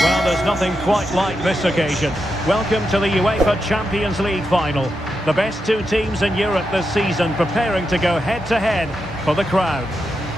Well, there's nothing quite like this occasion. Welcome to the UEFA Champions League final. The best two teams in Europe this season preparing to go head-to-head -head for the crowd.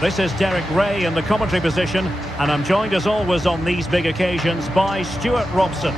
This is Derek Ray in the commentary position, and I'm joined as always on these big occasions by Stuart Robson.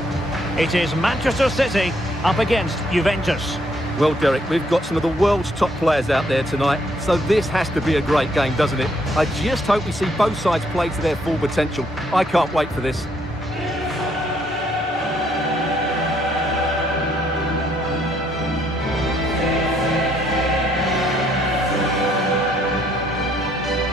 It is Manchester City up against Juventus. Well, Derek, we've got some of the world's top players out there tonight, so this has to be a great game, doesn't it? I just hope we see both sides play to their full potential. I can't wait for this.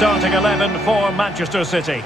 Starting 11 for Manchester City.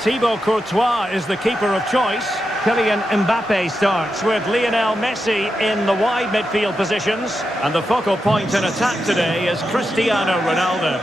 Thibaut Courtois is the keeper of choice. Kylian Mbappe starts with Lionel Messi in the wide midfield positions. And the focal point in attack today is Cristiano Ronaldo.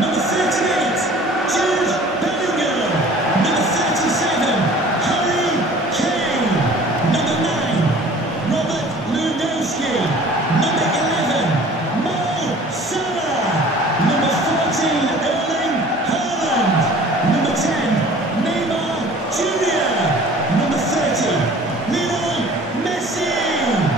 Number 38,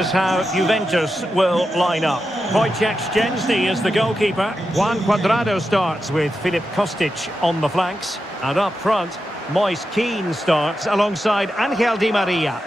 is how Juventus will line up. Wojciech Szczęsny is the goalkeeper. Juan Cuadrado starts with Filip Kostic on the flanks. And up front, Moise Keane starts alongside Angel Di Maria.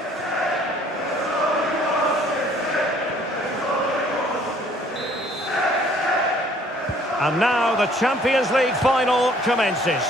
And now the Champions League final commences.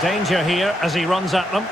Danger here as he runs at them.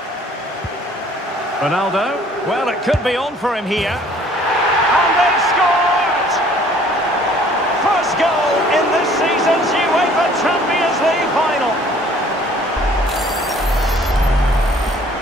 Ronaldo. Well, it could be on for him here. And they scored! First goal in this season's UEFA Champions League final.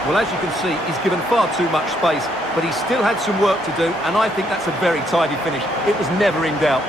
Well, as you can see, he's given far too much space, but he still had some work to do, and I think that's a very tidy finish. It was never in doubt.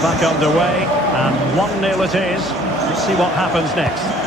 Back underway, and 1-0 it is. Let's see what happens next.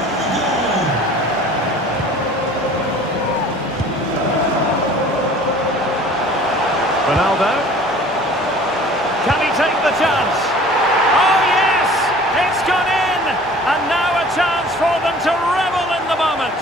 Ronaldo. Can he take the chance? Oh yes! It's gone in! And now a chance for them to revel in the moment.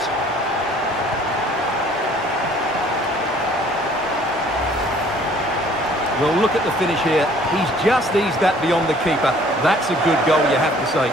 Well, look at the finish here. He's just eased that beyond the keeper. That's a good goal, you have to say.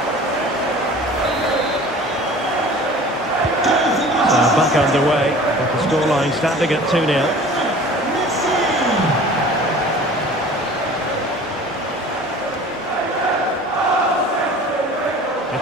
So back underway, but the scoreline standing at 2-0.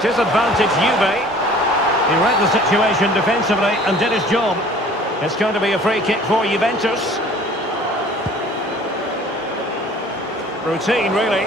It is advantage Juve. He read the situation defensively and did his job. It's going to be a free kick for Juventus. Routine, really.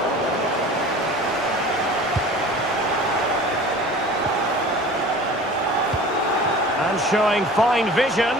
And showing fine vision.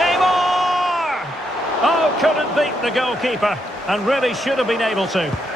Neymar! Oh, couldn't beat the goalkeeper and really should have been able to.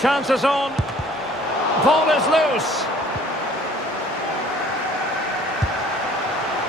Chances on. Ball is loose.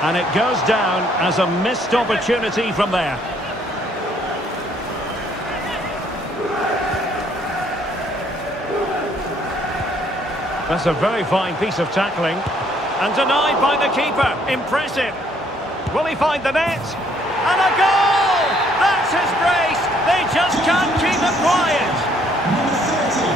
And it goes down as a missed opportunity from there. That's a very fine piece of tackling. And denied by the keeper. Impressive. Will he find the net? And a goal! That's his brace. They just can't keep it quiet.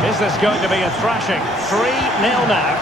Is this going to be a thrashing? 3-0 now.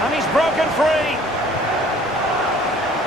And he's broken free.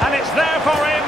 And it's there for him.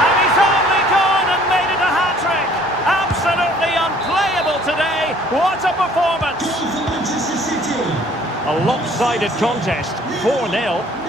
And he's only gone and made it a hat-trick. Absolutely unplayable today. What a performance. A lopsided contest. 4-0.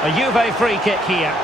A Juve free kick here.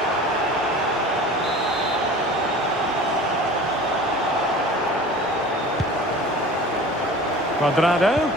Cuadrado.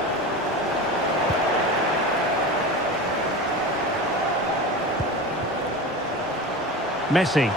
Messi.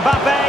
Mbappe.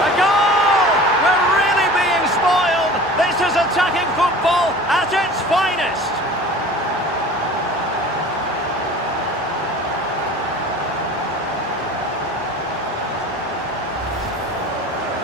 A goal! We're really being spoiled. This is attacking football at its finest.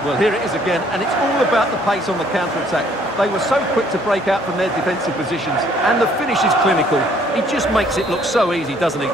Well, here it is again, and it's all about the pace on the counter-attack. They were so quick to break out from their defensive positions, and the finish is clinical. He just makes it look so easy, doesn't he?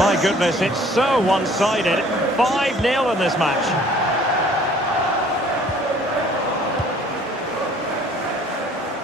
My goodness, it's so one-sided. 5-0 in this match.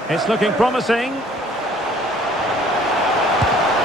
It's looking promising.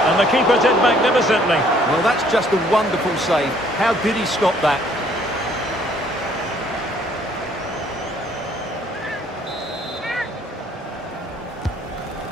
And the keeper did magnificently. Well, that's just a wonderful save. How did he stop that?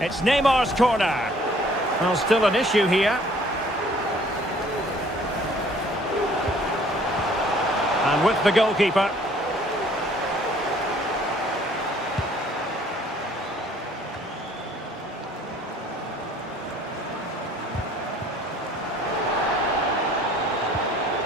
It's Neymar's corner. Well, still an issue here. And with the goalkeeper.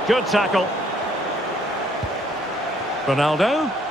Good tackle. Ronaldo.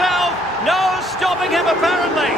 Himself. No stopping him, apparently.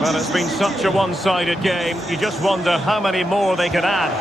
Well, it's been such a one-sided game. You just wonder how many more they could add.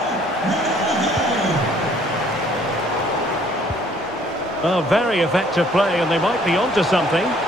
A very effective play, and they might be onto something.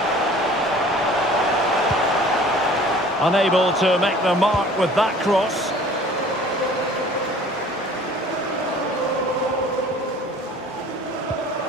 Unable to make the mark with that cross.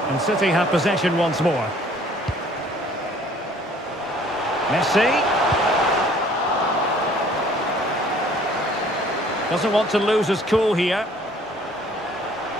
And City have possession once more. Messi. Doesn't want to lose his cool here.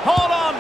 Hold on!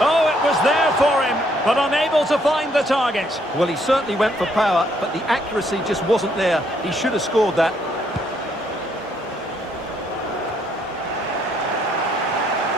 Oh, it was there for him, but unable to find the target. Well, he certainly went for power, but the accuracy just wasn't there. He should have scored that.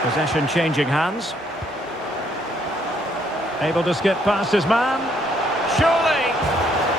Possession changing hands. Able to skip past his man. Surely!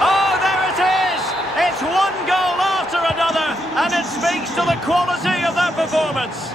Oh, there it is! It's one goal after another, and it speaks to the quality of that performance.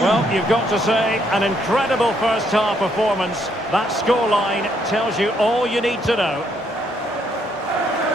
Well, you've got to say, an incredible first-half performance. That scoreline tells you all you need to know.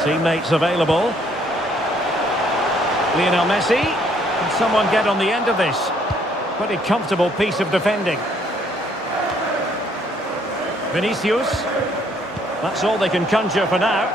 Teammates available. Lionel Messi. Can someone get on the end of this? Pretty comfortable piece of defending. Vinicius. That's all they can conjure for now.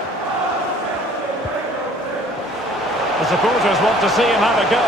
The supporters want to see him have a go.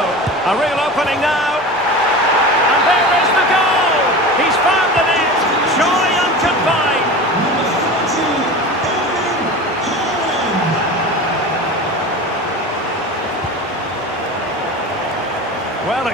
A real opening now.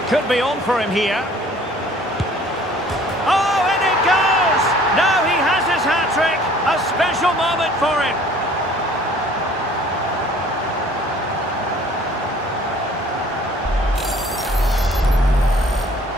Could be on for him here. Oh, and it goes! Now he has his hat-trick! A special moment for him!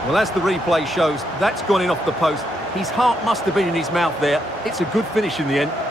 Well, as the replay shows, that's gone in off the post. His heart must have been in his mouth there. It's a good finish in the end.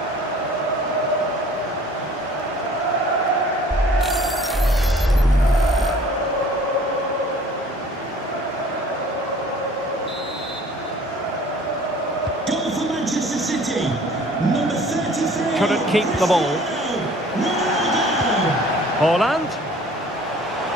The ball. Haaland.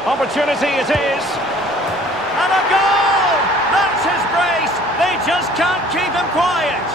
Opportunity it is. And a goal! That's his brace. They just can't keep him quiet.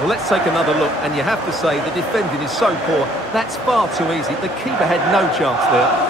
Well, let's take another look, and you have to say the defending is so poor. That's far too easy. The keeper had no chance there.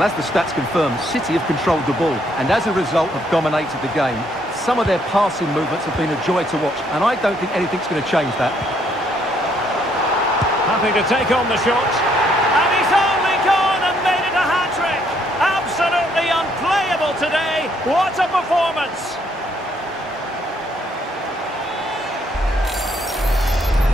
Well, as the stats confirm, City have controlled the ball and as a result have dominated the game. Some of their passing movements have been a joy to watch and I don't think anything's going to change that. Happy to take on the shot. And he's only gone and made it a hat-trick. Absolutely unplayable today. What a performance.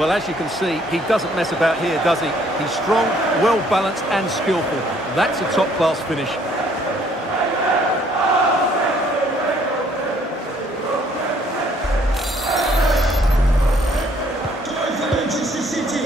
Well, as you can see, he doesn't mess about here, does he? He's strong, well-balanced and skillful. That's a top-class finish. Going for Manchester City.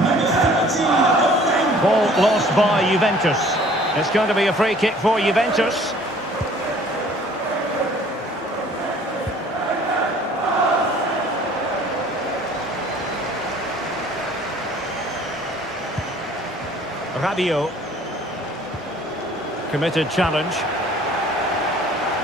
Number 14, Erling Ball lost by Juventus. It's going to be a free kick for Juventus. Rabiot. Committed challenge.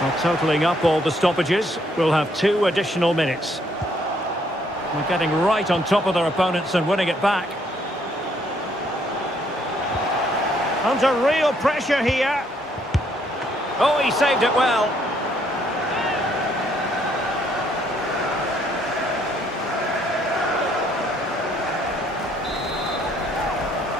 Well, totalling up all the stoppages, we'll have two additional minutes. We're getting right on top of their opponents and winning it back. Under real pressure here. Oh, he saved it well.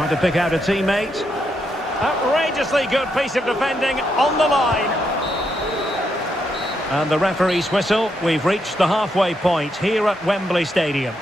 Trying to pick out a teammate. Outrageously good piece of defending on the line. And the referee's whistle. We've reached the halfway point here at Wembley Stadium.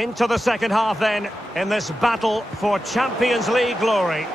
Into the second half then, in this battle for Champions League glory.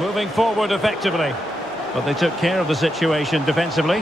Moving forward effectively. But they took care of the situation defensively.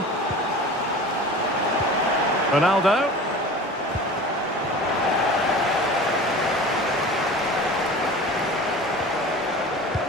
Ronaldo.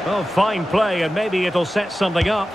Oh, fine play, and maybe it'll set something up.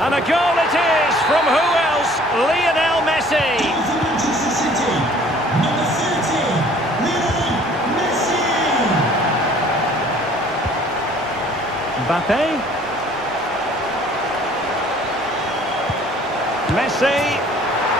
And a goal it is from who else? Lionel Messi. Mbappe. Messi.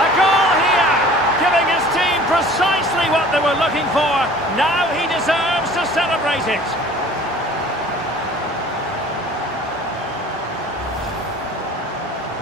A goal here! Giving his team precisely what they were looking for. Now he deserves to celebrate it.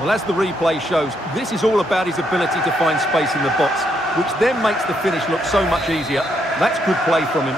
Well, as the replay shows, this is all about his ability to find space in the box, which then makes the finish look so much easier. That's good play from him.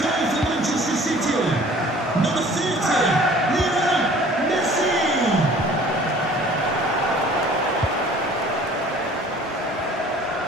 Going for Manchester City. Number 30, Lionel Messi.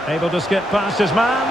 Able to skip past his man.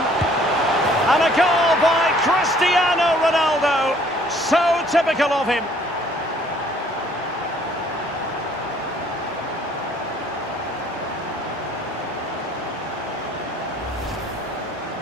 And a goal by Cristiano Ronaldo. So typical of him.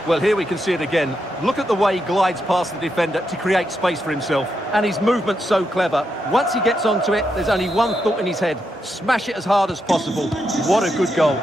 Well, here we can see it again. Look at the way he glides past the defender to create space for himself. And his movement's so clever. Once he gets onto it, there's only one thought in his head. Smash it as hard as possible. What a good goal.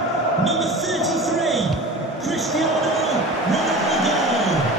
Number 33, Cristiano Ronaldo.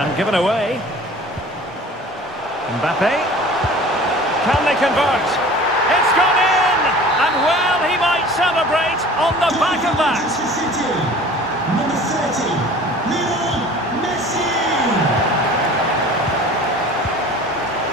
And given away. Mbappe. Can they convert? It's gone in! And well, he might celebrate on the back of that. Number 30, Lionel Messi.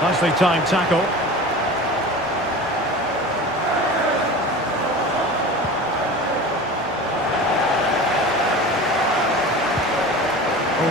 Nicely timed tackle.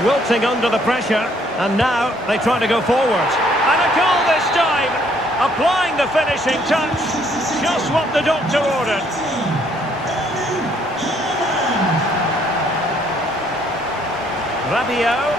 Wilting under the pressure, and now they try to go forward. And a goal this time, applying the finishing touch. Just what the doctor ordered. Rabiot.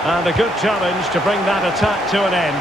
And a good challenge to bring that attack to an end.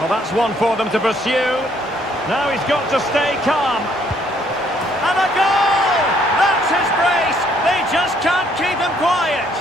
Well, that's one for them to pursue. Now he's got to stay calm. And a goal! That's his brace. They just can't keep him quiet.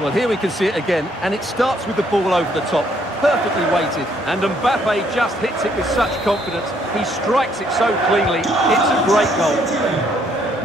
Well, here we can see it again, and it starts with the ball over the top. Perfectly weighted. And Mbappe just hits it with such confidence. He strikes it so cleanly. It's a great goal.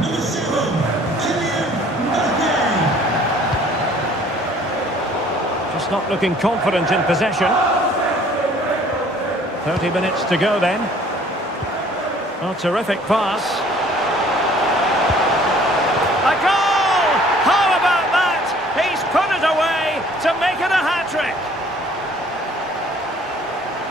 Number seven, Kylian Mbappe. Just not looking confident in possession. 30 minutes to go then. Oh, terrific pass. A goal! How about that? He's put it away to make it a hat-trick.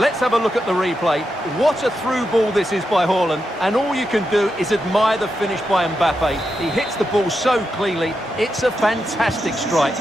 Let's have a look at the replay. What a through ball this is by Haaland. And all you can do is admire the finish by Mbappe. He hits the ball so cleanly. It's a fantastic strike.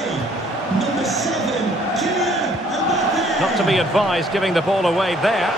Not to be advised giving the ball away there.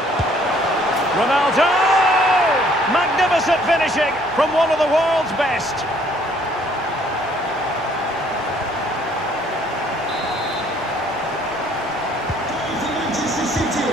Ronaldo! Magnificent finishing from one of the world's best. Goal City.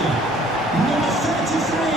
Number 33,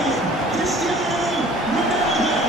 Cristiano Ronaldo.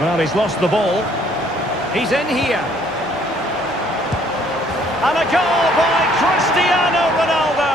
Well, he's lost the ball. He's in here. And a goal by Cristiano Ronaldo.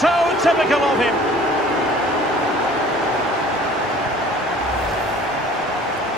So typical of him.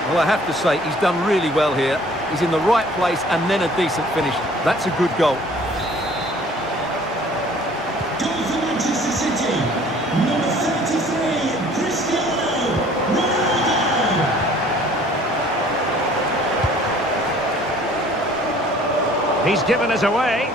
Well, I have to say, he's done really well here. He's in the right place and then a decent finish. That's a good goal. Given us away.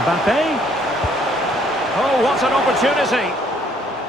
Mbappe. Oh, what an opportunity.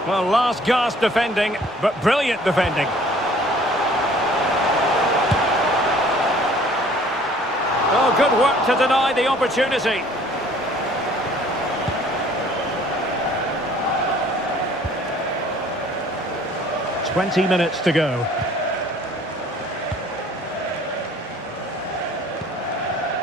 Well, last gasp defending, but brilliant defending. Oh, good work to deny the opportunity. Twenty minutes to go.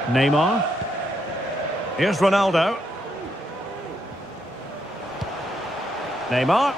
Neymar. Here's Ronaldo. Neymar.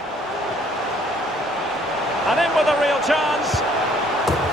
And in with a real chance.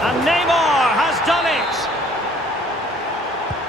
And Neymar has done it.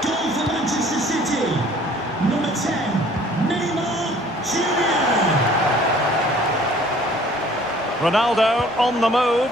Goal for Manchester City. Number 10, Neymar Jr. Ronaldo on the move.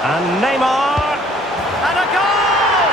And Neymar. And a goal!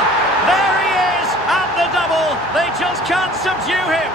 There he is at the double. They just can't subdue him.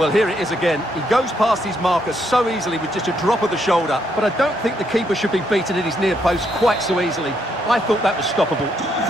Well, here it is again. He goes past his marker so easily with just a drop of the shoulder. But I don't think the keeper should be beaten in his near post quite so easily. I thought that was stoppable.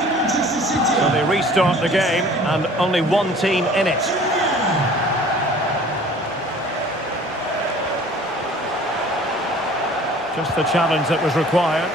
So they restart the game and only one team in it. Just the challenge that was required.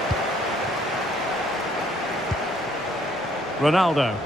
Ronaldo.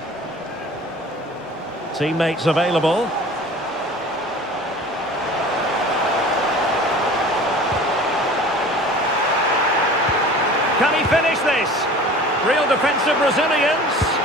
Teammates available. Can he finish this? Real defensive Brazilians.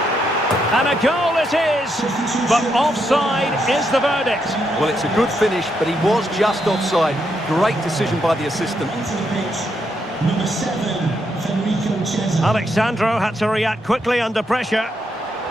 And a goal it is. But offside is the verdict. Well, it's a good finish, but he was just offside. Great decision by the assistant. Onto. Number seven, Federico Chiesa. Alex Sandro had to react quickly under pressure.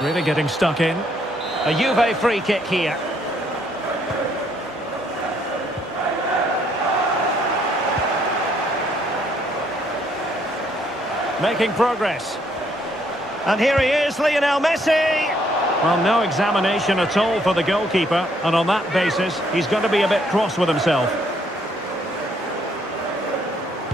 Really getting stuck in. A Juve free kick here. Making progress. And here he is, Lionel Messi. Well, no examination at all for the goalkeeper. And on that basis, he's going to be a bit cross with himself.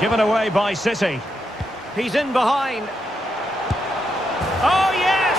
Given away by City. He's in behind. Oh, yes!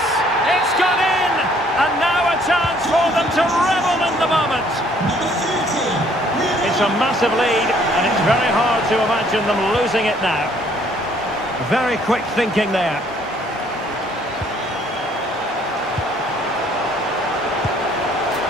It's gone in! And now a chance for them to revel in the moment. A massive lead, and it's very hard to imagine them losing it now. Very quick thinking there.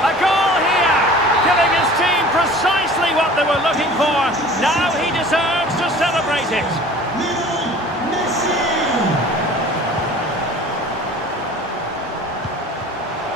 A goal here, giving his team precisely what they were looking for. Now he deserves to celebrate it.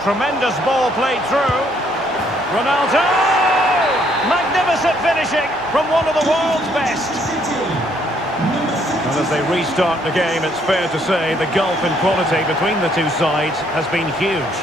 Tremendous ball played through. Ronaldo! Finishing from one of the world's best. And as they restart the game, it's fair to say the gulf in quality between the two sides has been huge.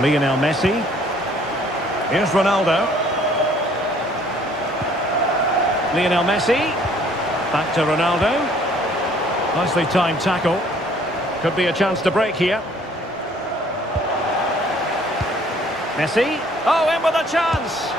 Lionel Messi. Here's Ronaldo. Lionel Messi. Back to Ronaldo. Nicely timed tackle. Could be a chance to break here. Messi. Oh, in with a chance.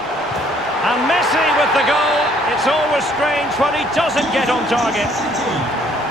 And Messi with the goal. It's always strange when he doesn't get on target. City.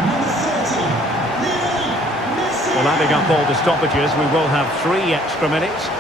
Number 30. Lionel Messi. Well, adding up all the stoppages, we will have three extra minutes.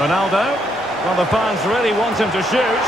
Ronaldo. Well, the fans really want him to shoot.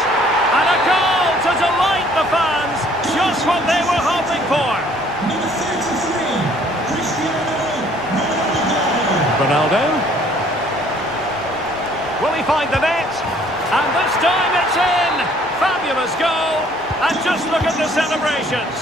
And a goal to delight the fans. Just what they Ronaldo. Ronaldo. Will he find the net? And this time it's in. Fabulous goal. And just look at the celebrations.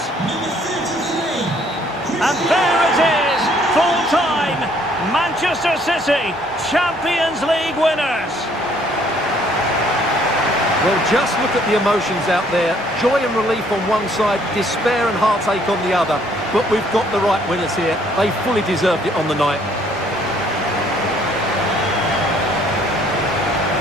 And there it is, full time. Manchester City, Champions League winners. Well, just look at the emotions out there. Joy and relief on one side, despair and heartache on the other. But we've got the right winners here. They fully deserved it on the night.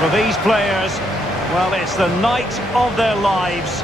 For these players, well, it's the night of their lives.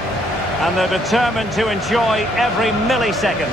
And they're determined to enjoy every millisecond.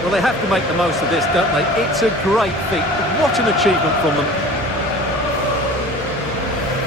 Well, they have to make the most of this, don't they? It's a great feat. What an achievement from them.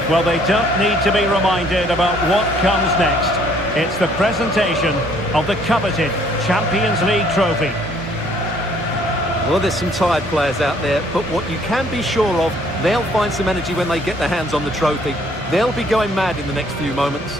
Well, they don't need to be reminded about what comes next. It's the presentation of the coveted Champions League trophy. Well, there's some tired players out there, but what you can be sure of, they'll find some energy when they get their hands on the trophy. They'll be going mad in the next few moments.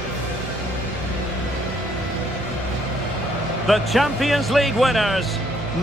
The Champions League winners,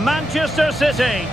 Manchester City.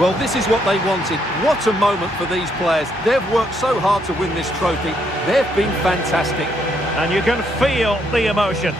Well, this is what they wanted. What a moment for these players. They've worked so hard to win this trophy. They've been fantastic. And you can feel the emotion.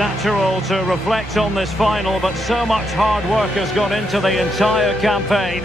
Natural to reflect on this final, but so much hard work has gone into the entire campaign.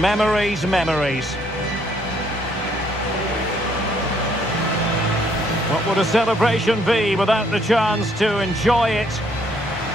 Memories, memories. What would a celebration be without the chance to enjoy it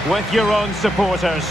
with your own supporters?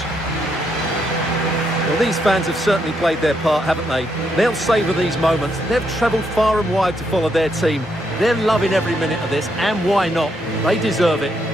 Well, these fans have certainly played their part, haven't they? They'll savour these moments. They've travelled far and wide to follow their team. They're loving every minute of this, and why not? They deserve it.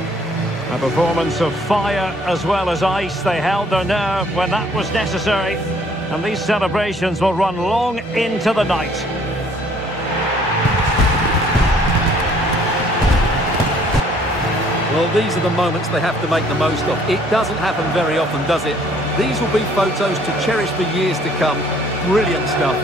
A performance of fire as well as ice. They held their nerve when that was necessary. And these celebrations will run long into the night. Well, these are the moments they have to make the most of. It doesn't happen very often, does it? These will be photos to cherish for years to come. Brilliant stuff.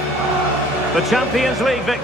The Champions League victory.